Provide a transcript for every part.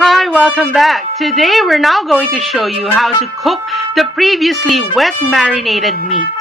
Hi, welcome back. Today we're now going to show you how to cook the previously wet marinated meat.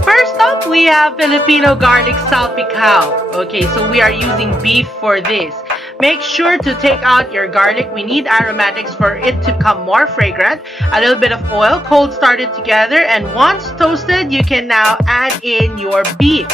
First up, we have Filipino garlic salpicao. Okay, so we are using beef for this. Make sure to take out your garlic. We need aromatics for it to become more fragrant. A little bit of oil, cold started together, and once toasted, you can now add in your beef.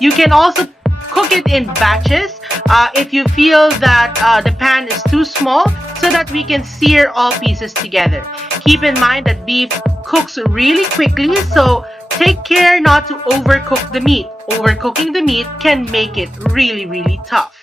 You can also cook it in batches uh, if you feel that uh, the pan is too small so that we can sear all pieces together. Keep in mind that beef cooks really quickly so take care not to overcook the meat. Overcooking the meat can make it really really tough.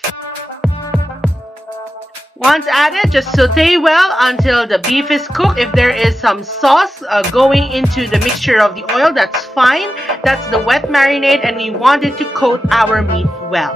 Once added, just saute well until the beef is cooked. If there is some sauce uh, going into the mixture of the oil, that's fine. That's the wet marinade and we want it to coat our meat well.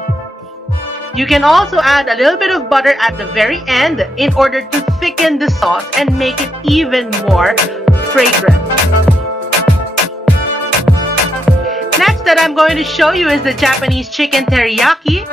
You can also add a little bit of butter at the very end in order to thicken the sauce and make it even more fragrant. Next that I'm going to show you is the Japanese chicken teriyaki.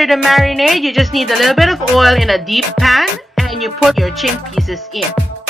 After the marinade, you just need a little bit of oil in a deep pan and you put your chink pieces in.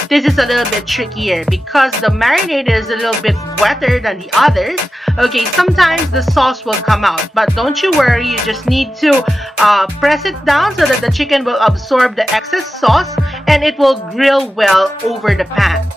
This is a little bit trickier because the marinade is a little bit wetter than the others. Okay, sometimes the sauce will come out, but don't you worry, you just need to uh, press it down so that the chicken will absorb the excess sauce and it will grill well over the pan.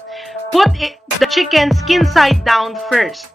Put it, the chicken skin side down first.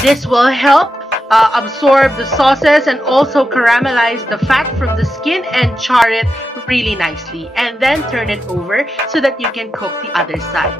This will help uh, absorb the sauces and also caramelize the fat from the skin and char it really nicely and then turn it over so that you can cook the other side.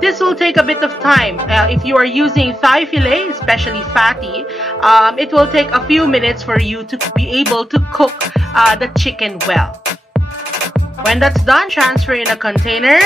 This will take a bit of time. Uh, if you are using thigh fillet, especially fatty, um, it will take a few minutes for you to be able to cook uh, the chicken well. When that's done, transfer in a container.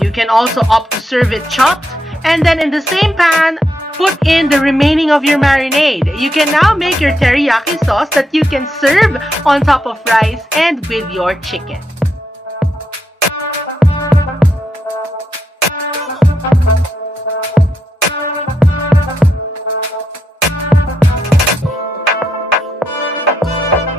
You can also opt to serve it chopped. And then in the same pan, put in the remaining of your marinade. You can now make your teriyaki sauce that you can serve on top of rice and with your chicken.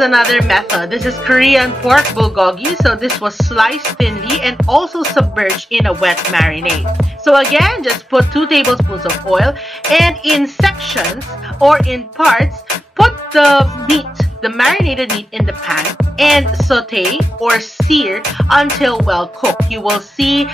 Another method. This is Korean pork bulgogi. So this was sliced thinly and also submerged in a wet marinade. So again, just put 2 tablespoons of oil and in sections or in parts, put the meat, the marinated meat in the pan and saute or sear until well cooked. You will see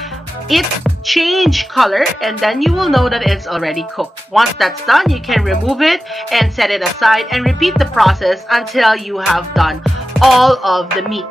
it change color and then you will know that it's already cooked. Once that's done, you can remove it and set it aside and repeat the process until you have done all of the meat.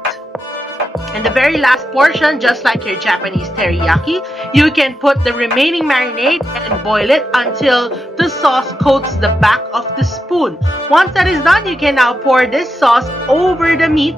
In the very last portion, just like your Japanese teriyaki, you can put the remaining marinade and boil it until the sauce coats the back of the spoon. Once that is done, you can now pour this sauce over the meat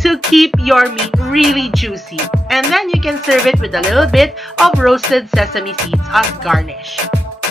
to keep your meat really juicy. And then you can serve it with a little bit of roasted sesame seeds as garnish.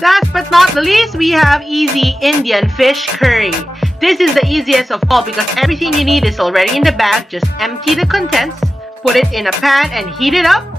Last but not the least, we have easy Indian fish curry. This is the easiest of all because everything you need is already in the bag. Just empty the contents, put it in a pan and heat it up.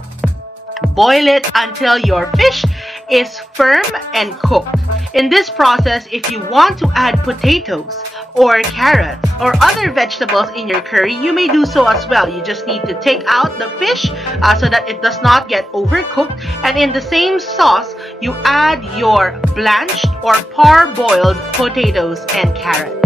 Boil it until your fish is firm and cooked. In this process, if you want to add potatoes or carrots or other vegetables in your curry, you may do so as well. You just need to take out the fish uh, so that it does not get overcooked. And in the same sauce, you add your blanched or parboiled potatoes and carrots.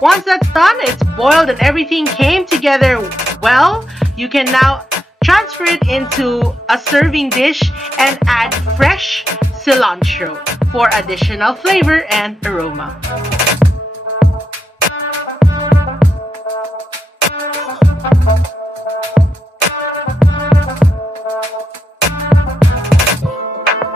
Once that's done, it's boiled and everything came together well, you can now transfer it into a serving dish and add fresh cilantro for additional flavor and aroma.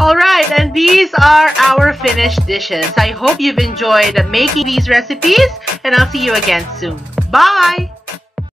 Alright, and these are our finished dishes. I hope you've enjoyed making these recipes and I'll see you again soon. Bye!